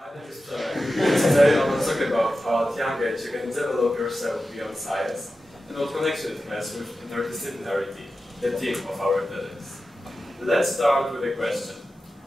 Today I want to talk about how young age you can develop yourself beyond science and what has with interdisciplinarity, the theme of our TEDx. Let's start with a question.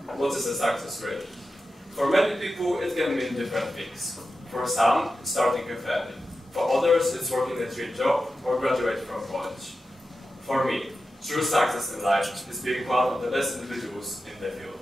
What is a success really? For many people it can mean different things. For some, it's starting a family. For others, it's working a dream job or graduate from college. For me, true success in life is being one of the best individuals in the field.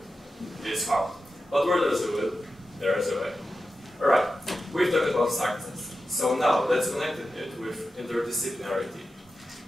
It is hard, but where there's a will, there is a way. Alright, we've talked about success, so now let's connect it with interdisciplinarity.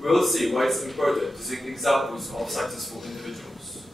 We will see why it's important to seek examples of successful individuals.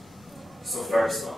So first one,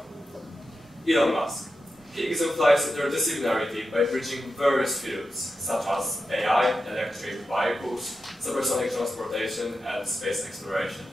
Elon Musk. He exemplifies interdisciplinarity by bridging various fields, such as AI, electric vehicles, supersonic transportation, and space exploration.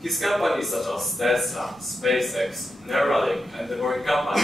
His companies such as Tesla, SpaceX, Neuralink, and the Boring Company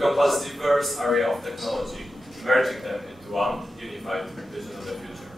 encompass diverse area of technology, merging them into one unified vision of the future.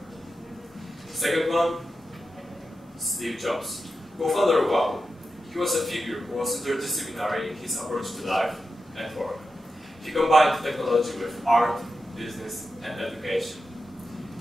Second one, Steve Jobs, co-founder of Apple. He was a figure who was interdisciplinary in his approach to life and work. He combined technology with art, business, and education.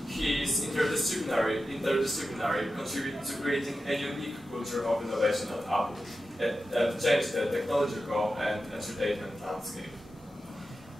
His interdisciplinary, interdisciplinary contributed to creating a unique culture of innovation at Apple that changed the technological and entertainment landscape.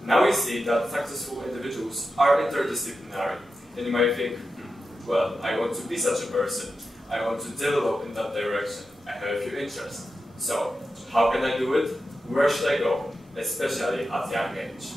Now we see that successful individuals are interdisciplinary, and you might think, hmm, well, I want to be such a person. I want to develop in that direction. I have a few interests. So, how can I do it? Where should I go? Especially at young age.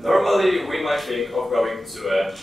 Normally, we might think of going to a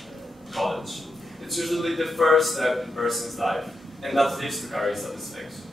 college. It's usually the first step in a person's life, and that leads to career satisfaction.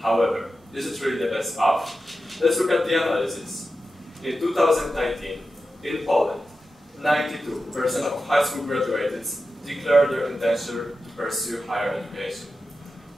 However, is it really the best path? Let's look at the analysis. In 2019, in Poland, 92% of high school graduates declared their intention to pursue higher education.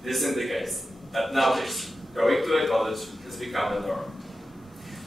This indicates that nowadays, going to a college has become a norm.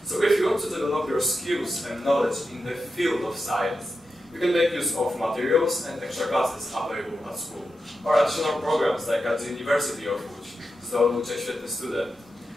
So if you want to develop your skills and knowledge in the field of science, you can make use of materials and extra classes available at school, or additional programs like at the University of Łódź, zdobył a świetny student.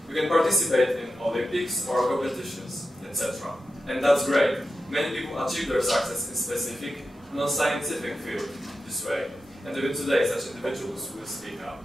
You can participate in Olympics or competitions, etc. And that's great. Many people achieve their success in specific, non-scientific field this way, and even today such individuals will speak out.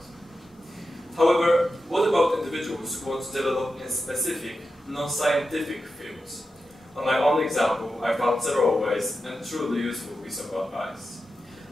However, what about individuals who want to develop in specific, non-scientific fields? On my own example, I found several ways and truly useful piece of advice.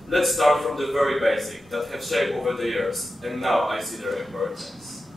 Let's start from the very basic that have shaped over the years, and now I see their importance.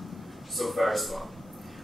So first one.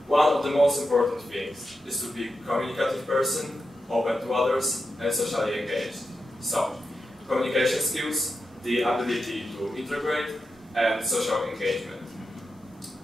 One of the most important things is to be a communicative person, open to others, and socially engaged. So, communication skills, the ability to integrate, and social engagement.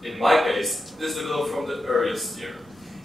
In my case, this developed from the earliest year.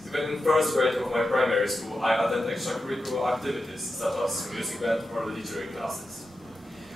Even in first grade of my primary school, I attended extracurricular activities such as music band or literary classes.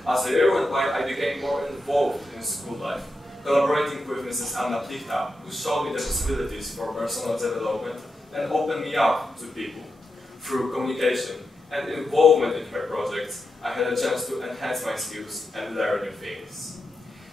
As the year went by, I became more involved in school life, collaborating with Mrs. Anna Plichta, who showed me the possibilities for personal development and opened me up to people. Through communication and involvement in her projects, I had a chance to enhance my skills and learn new things.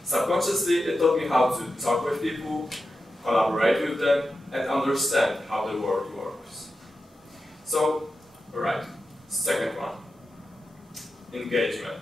Subconsciously, it taught me how to talk with people, collaborate with them, and understand how the world works. So, alright, second one, engagement.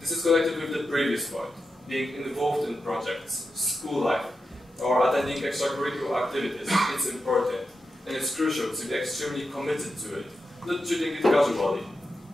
This is connected with the previous point, being involved in projects, school life, or attending extracurricular activities, it's important, and it's crucial to be extremely committed to it, not treating it casually.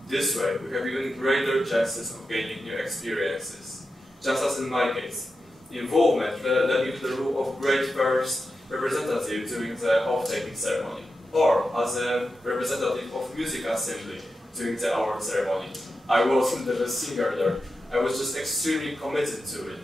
This way, we have even greater chances of gaining new experiences. Just as in my case, involvement led me to the role of great first representative during the off-taking ceremony, or as a representative of music assembly during the award ceremony. I wasn't the best singer there, I was just extremely committed to it.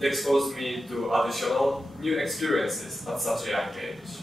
It exposed me to additional new experiences at such a young age.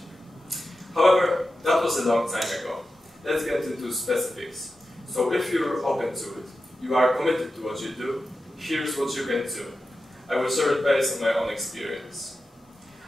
However, that was a long time ago. Let's get into specifics. So if you're open to it, you are committed to what you do, here's what you can do. I will share it based on my own experience.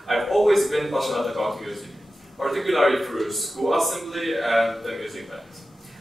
I've always been passionate about music, particularly through school assembly and the music band.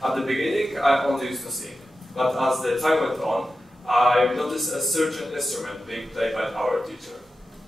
At the beginning, I only used to sing, but as the time went on, I noticed a certain instrument being played by our teacher,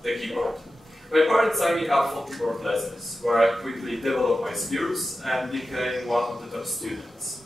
the keyboard. My parents signed me up for keyboard lessons, where I quickly developed my skills and became one of the top students.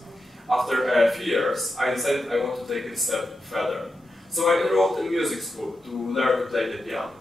After a few years, I decided I want to take it a step further. So I enrolled in music school to learn to play the piano.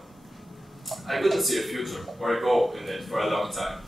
I couldn't see a future or a goal in it for a long time.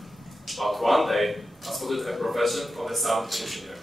But one day, I spotted a profession of a sound engineer.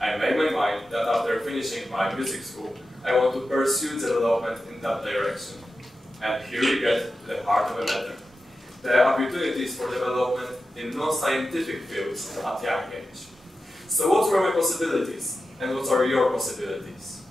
I made my mind that after finishing my music school, I want to pursue development in that direction. And here we get to the heart of the matter. The opportunities for development in non-scientific fields at young age. So what were my possibilities? And what are your possibilities?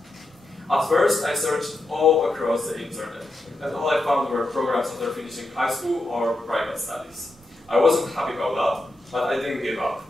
At first, I searched all across the internet, and all I found were programs after finishing high school or private studies. I wasn't happy about that, but I didn't give up.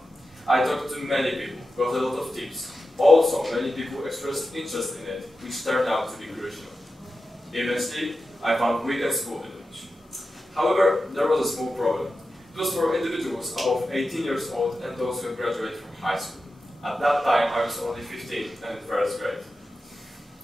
I talked to many people, got a lot of tips. Also, many people expressed interest in it, which turned out to be crucial. Eventually, I found weekend school in Łódź. However, there was a small problem. It was for individuals above 18 years old and those who graduated from high school. At that time, I was only 15 and in first grade.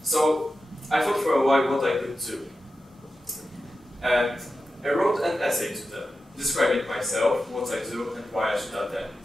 So, I thought for a while what I could do. And I wrote an essay to them, describing myself, what I do, and why I should attend.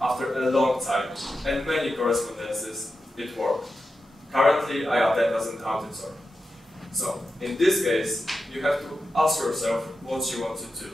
After a long time and many correspondences, it worked. Currently, I as an auditor. So, in this case, you have to ask yourself what you want to do.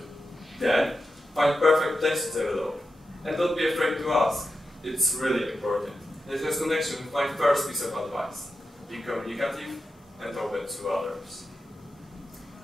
Then, find perfect place to develop. And don't be afraid to ask. It's really important. It has connection with my first piece of advice. Be communicative and open to others.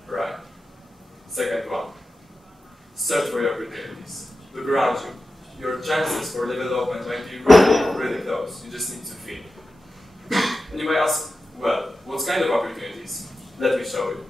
Right. Second one. Search for your opportunities. Look around you. Your chances for development might be really, really close. You just need to think. And you might ask, well, what kind of opportunities? Let me show you.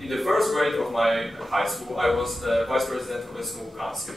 In the first grade of my high school, I was the vice president of a school council.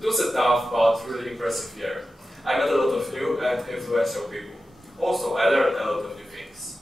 It was a tough but really impressive year. I met a lot of new and influential people. Also, I learned a lot of new things.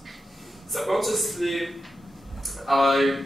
Subconsciously, I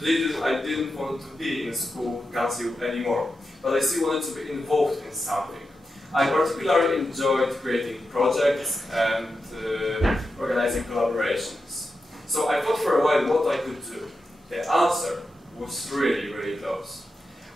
didn't, I didn't want to be in school council anymore, but I still wanted to be involved in something. I particularly enjoyed creating projects and uh, organizing collaborations. So I thought for a while what I could do. The answer was really, really close.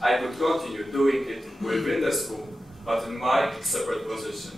I could continue doing it within the school, but in my separate position.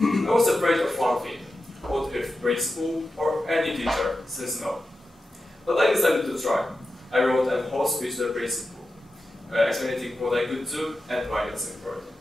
I was afraid of one thing. What if principal or any teacher says no? But I decided to try. I wrote a whole speech to the principal, uh, explaining what I could do and why it's important.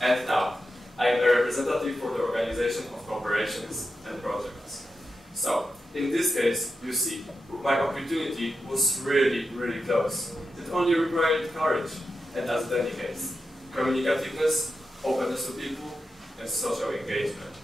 And now, I am a representative for the organization of corporations and projects. So, in this case, you see, my opportunity was really, really close. It only required courage, and as any case, communicativeness, openness to people, and social engagement.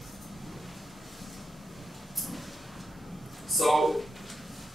So,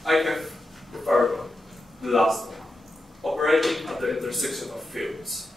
I have one, the last one, operating at the intersection of fields.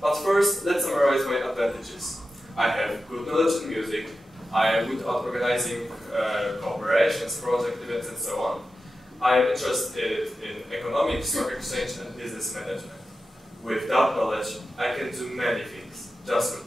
But first, let's summarize my advantages. I have good knowledge in music, I am good at organizing uh, cooperations, project events, and so on. I am interested in economics, stock exchange, and business management. With that knowledge, I can do many things. Just look.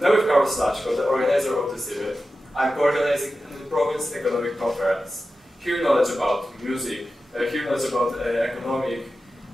Now with Karol Slaczko, the organizer of this event, I'm co-organizing an province economic conference. Here knowledge about music, uh, here knowledge about uh, economic,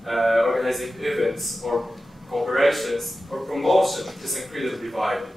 uh, organizing events or cooperations or promotion is incredibly vital.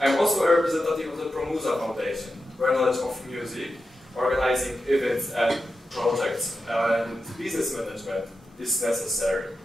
I'm also a representative of the PROMUZA Foundation, where knowledge of music, organizing events and projects, and business management is necessary.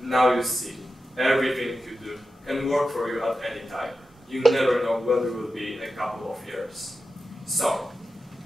Now you see, everything you do can work for you at any time. You never know where you will be in a couple of years. So,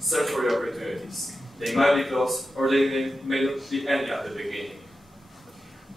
search for your opportunities. They might be close, or they may, may not be any at the beginning.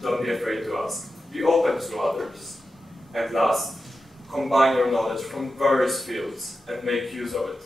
Don't be afraid to ask. Be open to others. And last, combine your knowledge from various fields and make use of it.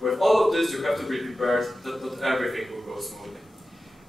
With all of this, you have to be prepared that not everything will go smoothly.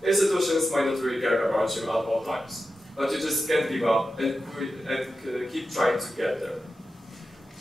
Institutions might not really care about you at all times, but you just can't give up and, and uh, keep trying to get there.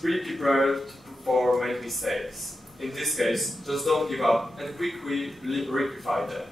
Be prepared for make mistakes. In this case, just don't give up and quickly rectify them.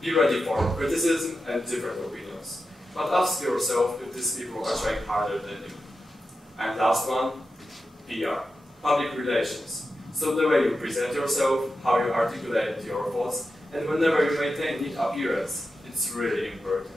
Be ready for criticism and different opinions, but ask yourself if these people are trying harder than you. And last one, PR, public relations. So the way you present yourself, how you articulate your thoughts, and whenever you maintain neat appearance, it's really important.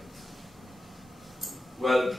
Well,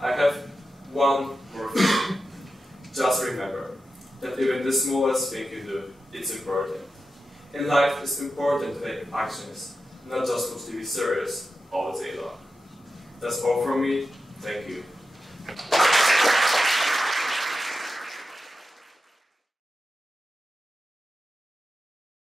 I have one more thing. Just remember that even the smallest thing you do, it's important. In life, it's important to actions, not just with TV series all day long. That's all from me. Thank you.